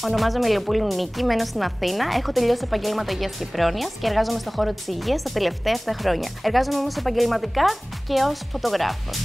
Ονομάζομαι Ηλιοπούλου Νίκη, μένω στην Αθήνα. Έχω τελειώσει επαγγέλματα υγείας και πρόνοιας και εργάζομαι στον χώρο της υγείας τα τελευταία 7 χρόνια. Εργάζομαι όμως επαγγελματικά και ως φωτογράφος.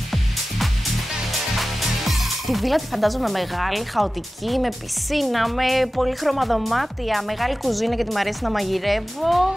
Τη βίλα τη φαντάζομαι μεγάλη, χαοτική, με πισίνα, με πολύ δωμάτια, μεγάλη κουζίνα γιατί μου αρέσει να μαγειρεύω.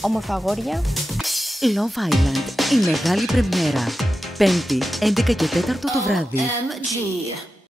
Όμορφα αγόρια. Love Island, η μεγάλη πρεμιέρα. 5η, 11 και 4 το βράδυ.